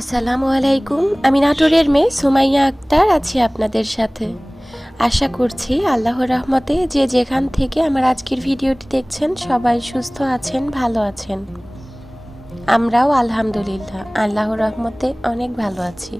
আসসালামু আলাইকুম, আমি নাটোরের মেয়ে সুমাইয়া আক্তার আছি আপনাদের সাথে। আশা করছি আল্লাহর রহমতে যে যেখান থেকে আমার আজকের ভিডিওটি দেখছেন সবাই সুস্থ আছেন, ভালো আছেন। আমরাও আলহামদুলিল্লাহ, আল্লাহর রহমতে অনেক ভালো আছি।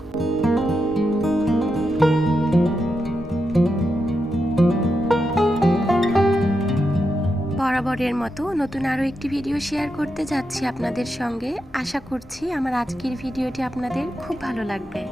বরাবরের মতো নতুন আরও একটি ভিডিও শেয়ার করতে যাচ্ছি আপনাদের সঙ্গে। আশা করছি আমার আজকের ভিডিওটি আপনাদের খুব ভালো লাগবে।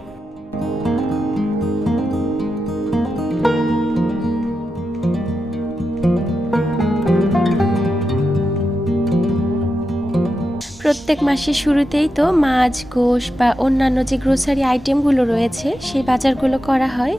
প্রত্যেক মাসের শুরুতেই তো মাছ, গোশ বা অন্যান্য যে গ্রোসারি আইটেমগুলো রয়েছে, সেই বাজারগুলো করা হয়।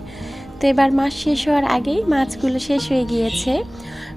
তো এবার মাস শেষ হওয়ার আগেই মাছগুলো শেষ হয়ে গিয়েছে।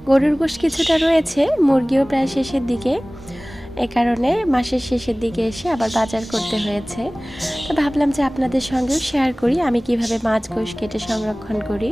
গরুর গোশ কিছুটা রয়েছে, মুরগিও প্রায় শেষের দিকে। এ কারণে মাসের শেষের দিকে এসে আবার বাজার করতে হয়েছে। তো ভাবলাম যে আপনাদের সঙ্গেও শেয়ার করি, আমি কীভাবে মাছ গোশ কেটে সংরক্ষণ করি।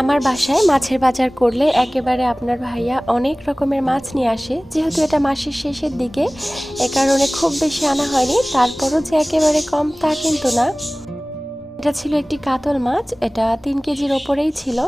আমার বাসায় মাছের বাজার করলে একেবারে আপনার ভাইয়া অনেক রকমের মাছ নিয়ে আসে, যেহেতু এটা মাসের শেষের দিকে, এ কারণে খুব বেশি আনা হয়নি, তারপরও যে একেবারে কম তা কিন্তু না। এটা ছিল একটি কাতল মাছ, এটা তিন কেজির ওপরেই ছিল।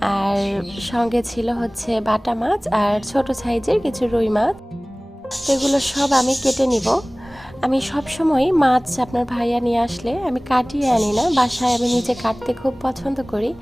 আর সঙ্গে ছিল হচ্ছে বাটা মাছ আর ছোট সাইজের কিছু রুই মাছ। এগুলো সব আমি কেটে নিব। আমি সব সময় মাছ আপনার ভাইয়া নিয়ে আসলে আমি কাটিয়ে আনি না, বাসায় আমি নিজে কাটতে খুব পছন্দ করি।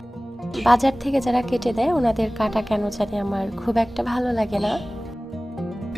বাজার থেকে যারা কেটে দেয়, ওনাদের কাটা কেন জানি আমার খুব একটা ভালো লাগে না।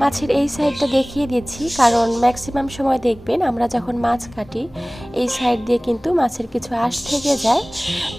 মাছের এই সাইডটা দেখিয়ে দিচ্ছি, কারণ ম্যাক্সিমাম সময় দেখবেন আমরা যখন মাছ কাটি, এই সাইড দিয়ে কিন্তু মাছের কিছু আশ থেকে যায়।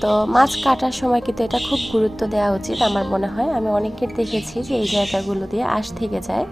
তো মাছ কাটার সময় কিন্তু এটা খুব গুরুত্ব দেওয়া উচিত আমার মনে হয়। আমি অনেকের দেখেছি যে এই জায়গাগুলো দিয়ে আশ থেকে যায়।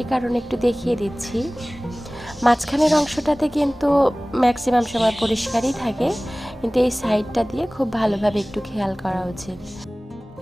এই কারণে একটু দেখিয়ে দিচ্ছি। মাঝখানের অংশটাতে কিন্তু ম্যাক্সিমাম সময় পরিষ্কারই থাকে, কিন্তু এই সাইডটা দিয়ে খুব ভালোভাবে একটু খেয়াল করা উচিত।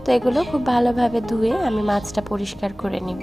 তো এগুলো খুব ভালোভাবে ধুয়ে আমি মাছটা পরিষ্কার করে নিব।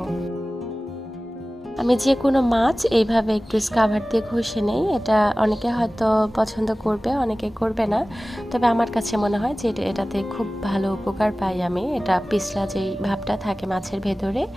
আমি যে কোনো মাছ এইভাবে একটু স্কাভার দিয়ে ঘষে নেই। এটা অনেকে হয়তো পছন্দ করবে, অনেকে করবে না। তবে আমার কাছে মনে হয় যে এটা- এটাতে খুব ভালো উপকার পাই আমি। এটা পিছলা যেই ভাবটা থাকে মাছের ভেতরে,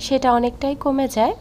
সেটা অনেকটাই কমে যায়।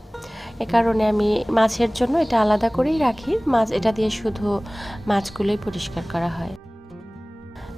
এ কারণে আমি মাছের জন্য এটা আলাদা করেই রাখি। মাছ, এটা দিয়ে শুধু মাছগুলোই পরিষ্কার করা হয়।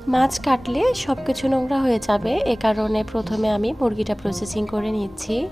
মাছ কাটলে সব কিছু নোংরা হয়ে যাবে। এ কারণে প্রথমে আমি মুরগিটা প্রসেসিং করে নিচ্ছি।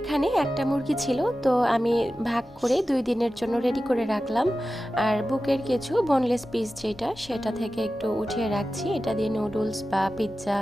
এখানে একটা মুরগি ছিল, তো আমি ভাগ করে দুই দিনের জন্য রেডি করে রাখলাম। আর বুকের কিছু বোনলেস পিস যেটা, সেটা থেকে একটু উঠিয়ে রাখছি। এটা দিয়ে নুডলস বা পিৎজা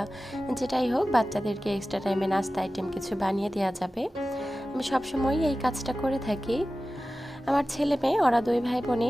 যেটাই হোক, বাচ্চাদেরকে এক্সট্রা টাইমে নাস্তা আইটেম কিছু বানিয়ে দেওয়া যাবে। আমি সবসময় এই কাজটা করে থাকি। আমার ছেলে মেয়ে, ওরা দুই ভাই বোনে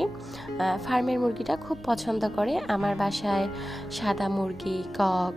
ফার্মের মুরগিটা খুব পছন্দ করে। আমার বাসায় সাদা মুরগি, কক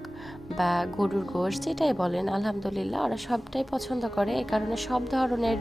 বা গরুর গোশ যেটাই বলেন, আলহামদুলিল্লাহ ওরা সবটাই পছন্দ করে। এই কারণে সব ধরনের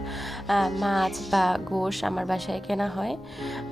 মাছ বা গোশ আমার বাসায় কেনা হয়।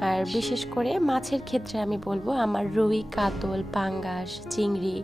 আর বিশেষ করে মাছের ক্ষেত্রে আমি বলব, আমার রুই, কাতল, পাঙ্গাস, চিংড়ি,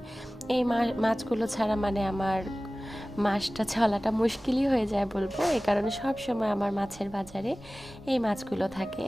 এই মাছগুলো ছাড়া মানে আমার মাছটা চলাটা মুশকিলই হয়ে যায় বলব। এই কারণে সব সময় আমার মাছের বাজারে এই মাছগুলো থাকে।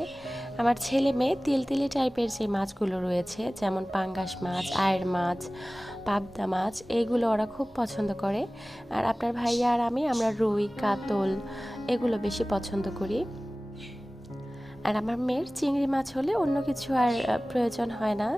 আমার ছেলে মেয়ে তিলতিলি টাইপের যে মাছগুলো রয়েছে, যেমন পাঙ্গাস মাছ, আয়ের মাছ পাবদা মাছ এইগুলো ওরা খুব পছন্দ করে। আর আপনার ভাইয়া আর আমি, আমরা রুই, কাতল, এগুলো বেশি পছন্দ করি। আর আমার মেয়ের চিংড়ি মাছ হলে অন্য কিছু আর প্রয়োজন হয় না।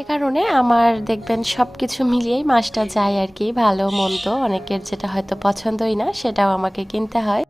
এ কারণে আমার, দেখবেন সব কিছু মিলিয়েই মাছটা যায় আর কি, ভালো, মন্দ, অনেকের যেটা হয়তো পছন্দই না, সেটাও আমাকে কিনতে হয়।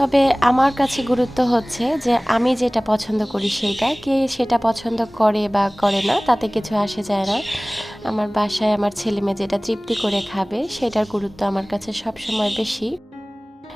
তবে আমার কাছে গুরুত্ব হচ্ছে যে আমি যেটা পছন্দ করি সেইটা কে সেটা পছন্দ করে বা করে না, তাতে কিছু আসে যায় না। আমার বাসায় আমার ছেলে মেয়ে যেটা তৃপ্তি করে খাবে, সেটার গুরুত্ব আমার কাছে সবসময় বেশি।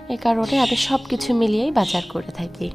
এ কারণে আমি সব কিছু মিলিয়েই বাজার করে থাকি।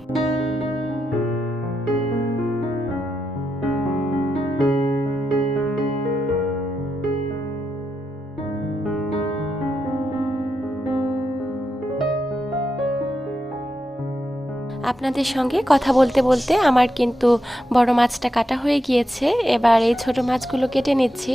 আপনাদের সঙ্গে কথা বলতে বলতে আমার কিন্তু বড় মাছটা কাটা হয়ে গিয়েছে। এবার এই ছোট মাছগুলো কেটে নিচ্ছি।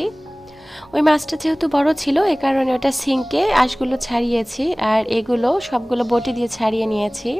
ওই মাছটা যেহেতু বড় ছিল, এ কারণে ওটা সিঙ্কে আঁশগুলো ছাড়িয়েছি আর এগুলো সবগুলো বটি দিয়ে ছাড়িয়ে নিয়েছি।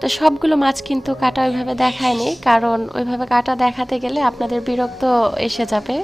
তো সবগুলো মাছ কিন্তু কাটা ওইভাবে দেখায়নি, কারণ ওইভাবে কাটা দেখাতে গেলে আপনাদের বিরক্ত এসে যাবে।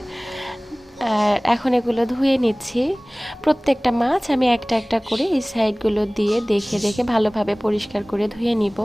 আর এখন এগুলো ধুয়ে নিচ্ছি। প্রত্যেকটা মাছ আমি একটা একটা করে এই সাইডগুলো দিয়ে দেখে দেখে ভালোভাবে পরিষ্কার করে ধুয়ে নিব।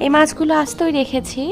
এই মাছগুলো আস্তেই রেখেছি।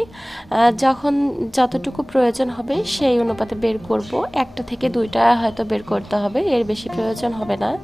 যখন যতটুকু প্রয়োজন হবে সেই অনুপাতে বের করব। একটা থেকে দুইটা হয়তো বের করতে হবে, এর বেশি প্রয়োজন হবে না।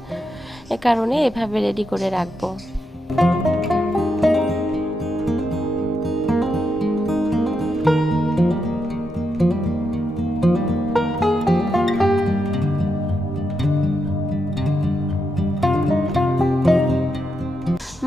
এ কারণে এভাবে রেডি করে রাখব।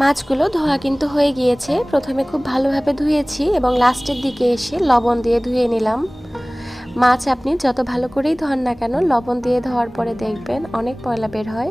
মাছগুলো ধোয়া কিন্তু হয়ে গিয়েছে। প্রথমে খুব ভালোভাবে ধুয়েছি এবং লাস্টের দিকে এসে লবণ দিয়ে ধুয়ে নিলাম। মাছ আপনি যত ভালো করেই ধোয়ান না কেন, লবণ দিয়ে ধোয়ার পরে দেখবেন অনেক ময়লা বের হয়।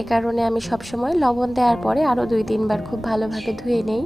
এ কারণে আমি সবসময় লবণ দেওয়ার পরে আরও দুই তিনবার খুব ভালোভাবে ধুয়ে নেই।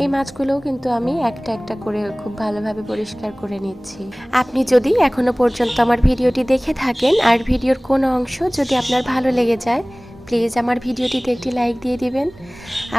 এই মাছগুলোও কিন্তু আমি একটা একটা করে খুব ভালোভাবে পরিষ্কার করে নিচ্ছি। আপনি যদি এখনও পর্যন্ত আমার ভিডিওটি দেখে থাকেন, আর ভিডিওর কোনো অংশ যদি আপনার ভালো লেগে যায় প্লিজ আমার ভিডিওটিতে একটি লাইক দিয়ে দিবেন।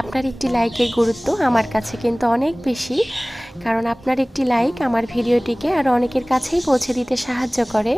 আপনার একটি লাইকের গুরুত্ব আমার কাছে কিন্তু অনেক বেশি, কারণ আপনার একটি লাইক আমার ভিডিওটিকে আর অনেকের কাছেই পৌঁছে দিতে সাহায্য করে।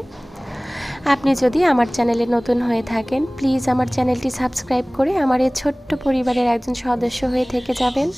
আপনি যদি আমার চ্যানেলে নতুন হয়ে থাকেন, প্লিজ আমার চ্যানেলটি সাবস্ক্রাইব করে আমার এই ছোট্ট পরিবারের একজন সদস্য হয়ে থেকে যাবেন।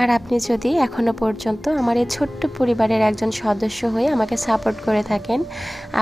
আর আপনি যদি এখনও পর্যন্ত আমার এই ছোট্ট পরিবারের একজন সদস্য হয়ে আমাকে সাপোর্ট করে থাকেন,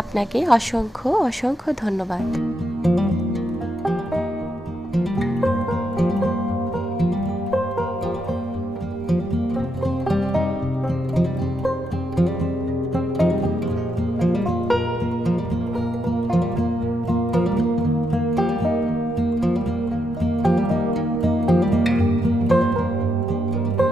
আপনাকে অসংখ্য অসংখ্য ধন্যবাদ।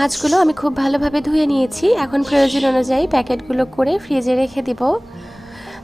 মাছগুলো আমি খুব ভালোভাবে ধুয়ে নিয়েছি। এখন প্রয়োজন অনুযায়ী প্যাকেটগুলো করে ফ্রিজে রেখে দিব।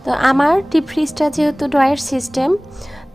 তো আমার ডিপ ফ্রিজটা যেহেতু ড্রয়ার সিস্টেম,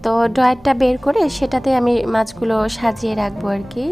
তো ড্রয়ারটা বের করে সেটাতে আমি মাছগুলো সাজিয়ে রাখব আর কি।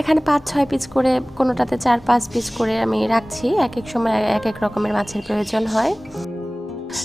এখানে পাঁচ, ছয় পিস করে, কোনোটাতে চার, পাঁচ পিস করে আমি রাখছি। এক এক সময় এক এক রকমের মাছের প্রয়োজন হয়।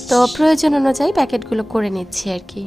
তো প্রয়োজন অনুযায়ী প্যাকেটগুলো করে নিচ্ছি আর কি।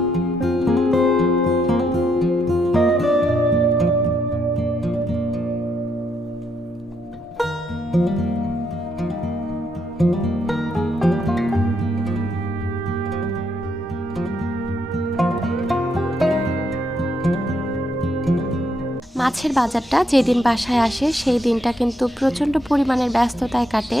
মাছের বাজারটা যেদিন বাসায় আসে, সেই দিনটা কিন্তু প্রচণ্ড পরিমাণের ব্যস্ততায় কাটে।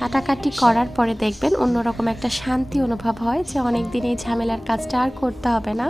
কাটাকাটি করার পরে দেখবেন অন্যরকম একটা শান্তি অনুভব হয় যে অনেক দিন এই ঝামেলার কাজটা আর করতে হবে না।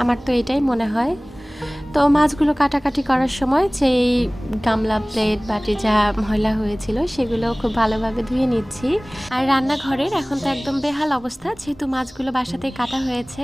আমার তো এটাই মনে হয়। তো মাছগুলো কাটাকাটি করার সময় যেই গামলা প্লেট বাটি যা ময়লা হয়েছিল সেগুলো খুব ভালোভাবে ধুয়ে নিচ্ছি। আর রান্নাঘরের এখন তো একদম বেহাল অবস্থা, যেহেতু মাছগুলো বাসাতেই কাটা হয়েছে,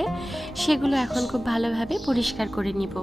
সেগুলো এখন খুব ভালোভাবে পরিষ্কার করে নিব।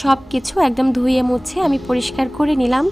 সব কিছু একদম ধুয়ে মুছে আমি পরিষ্কার করে নিলাম।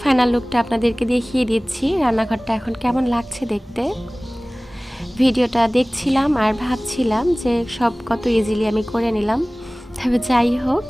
ফাইনাল লুকটা আপনাদেরকে দেখিয়ে দিচ্ছি, রান্নাঘরটা এখন কেমন লাগছে দেখতে। ভিডিওটা দেখছিলাম আর ভাবছিলাম যে সব কত ইজিলি আমি করে নিলাম। তবে যাই হোক,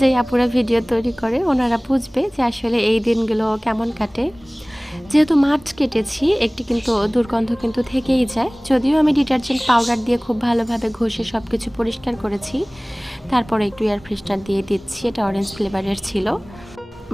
যে আপুরা ভিডিও তৈরি করে, ওনারা বুঝবে যে আসলে এই দিনগুলো কেমন কাটে। যেহেতু মাছ কেটেছি, একটি কিন্তু দুর্গন্ধ কিন্তু থেকেই যায়। যদিও আমি ডিটারজেন্ট পাউডার দিয়ে খুব ভালোভাবে ঘষে সব কিছু পরিষ্কার করেছি, তারপরে একটু এয়ার ফ্রেশনার দিয়ে দিচ্ছি, এটা অরেঞ্জ ফ্লেভারের ছিল।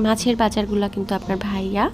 মাছের বাজারগুলো কিন্তু আপনার ভাইয়া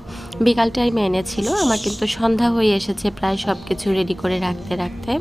বিকাল টাইমে এনেছিল, আমার কিন্তু সন্ধ্যা হয়ে এসেছে প্রায় সব কিছু রেডি করে রাখতে রাখতে।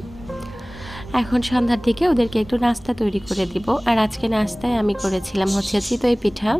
এখন সন্ধ্যার দিকে ওদেরকে একটু নাস্তা তৈরি করে দিব, আর আজকে নাস্তায় আমি করেছিলাম হচ্ছে চিতই পিঠা।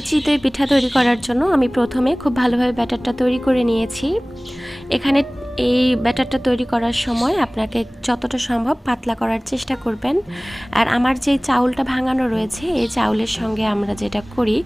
চিতই পিঠা তৈরি করার জন্য আমি প্রথমে খুব ভালোভাবে ব্যাটারটা তৈরি করে নিয়েছি। এখানে এই ব্যাটারটা তৈরি করার সময় আপনাকে যতটা সম্ভব পাতলা করার চেষ্টা করবেন। আর আমার যে চাউলটা ভাঙানো রয়েছে, এই চাউলের সঙ্গে আমরা যেটা করি,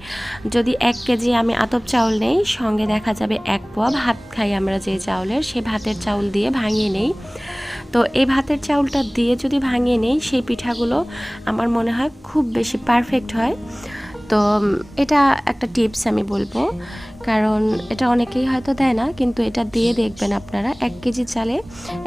যদি এক কেজি আমি আতপ চাউল নেই, সঙ্গে দেখা যাবে এক পোয়া ভাত খাই আমরা যে চাউলের সেই ভাতের চাউল দিয়ে ভাঙিয়ে নেই। তো এই ভাতের চাউলটা দিয়ে যদি ভাঙিয়ে নেই, সেই পিঠাগুলো আমার মনে হয় খুব বেশি পারফেক্ট হয়। তো এটা একটা টিপস আমি বলব। কারণ এটা অনেকেই হয়তো দেয় না, কিন্তু এটা দিয়ে দেখবেন আপনারা। এক কেজি চালে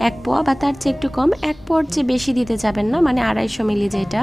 এক পোয়া বা তার চেয়ে একটু কম, এক পোয়ার চেয়ে বেশি দিতে যাবেন না মানে আড়াইশো মিলি যেটা।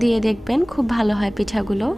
দিয়ে দেখবেন খুব ভালো হয় পিঠাগুলো।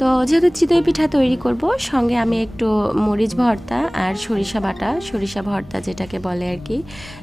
তো যেহেতু চিতই পিঠা তৈরি করব, সঙ্গে আমি একটু মরিচ ভর্তা আর সরিষা বাটা, সরিষা ভর্তা যেটাকে বলে আর কি,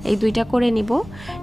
এই দুইটা করে নিব।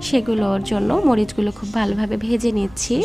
সেগুলোর জন্য মরিচগুলো খুব ভালোভাবে ভেজে নিচ্ছি।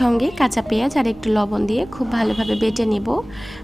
সঙ্গে কাঁচা পেঁয়াজ আর একটু লবণ দিয়ে খুব ভালোভাবে বেটে নিব।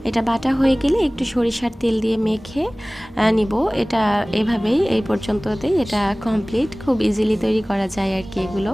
এটা বাটা হয়ে গেলে একটু সরিষার তেল দিয়ে মেখে নিব। এটা এভাবেই এই পর্যন্ততেই এটা কমপ্লিট খুব ইজিলি তৈরি করা যায় আর কি এগুলো।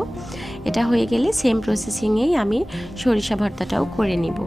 এটা হয়ে গেলে সেম প্রসেসিংয়েই আমি সরিষা ভর্তাটাও করে নিব।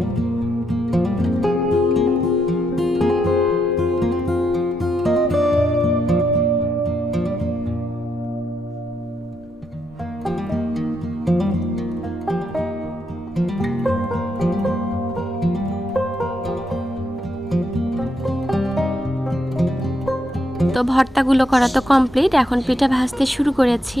ভর্তাগুলো করা তো কমপ্লিট এখন পিঠা ভাজতে শুরু করেছি।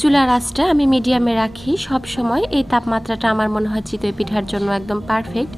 চুলার আঁচটা আমি মিডিয়ামে রাখি, সব সময়। এই তাপমাত্রাটা আমার মনে হয় চিতই পিঠার জন্য একদম পারফেক্ট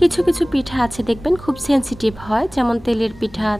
কিছু কিছু পিঠা আছে দেখবেন খুব সেনসিটিভ হয়, যেমন তেলের পিঠা,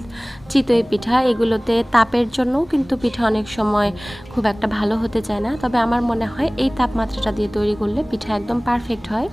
চিতই পিঠা, এগুলোতে তাপের জন্যও কিন্তু পিঠা অনেক সময় খুব একটা ভালো হতে চায় না। তবে আমার মনে হয় এই তাপমাত্রাটা দিয়ে তৈরি করলে পিঠা একদম পারফেক্ট হয়।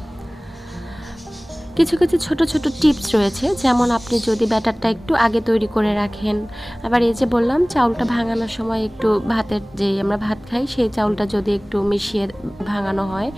কিছু কিছু ছোট ছোট টিপস রয়েছে। যেমন আপনি যদি ব্যাটারটা একটু আগে তৈরি করে রাখেন। আবার এই যে বললাম, চাউলটা ভাঙানোর সময় একটু ভাতের যে আমরা ভাত খাই, সেই চাউলটা যদি একটু মিশিয়ে ভাঙানো হয়,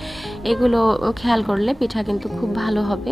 এগুলো খেয়াল করলে পিঠা কিন্তু খুব ভালো হবে।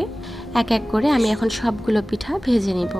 এক এক করে আমি এখন সবগুলো পিঠা ভেজে নিব।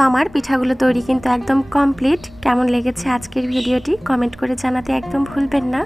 তো আমার পিঠাগুলো তৈরি কিন্তু একদম কমপ্লিট কেমন লেগেছে আজকের ভিডিওটি কমেন্ট করে জানাতে একদম ভুলবেন না।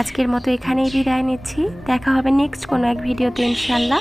আজকের মতো এখানেই বিদায় নিচ্ছি। দেখা হবে নেক্সট কোনো এক ভিডিওতে ইনশাল্লাহ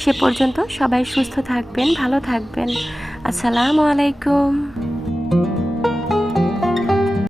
সে পর্যন্ত সবাই সুস্থ থাকবেন, ভালো থাকবেন। আসসালামু আলাইকুম।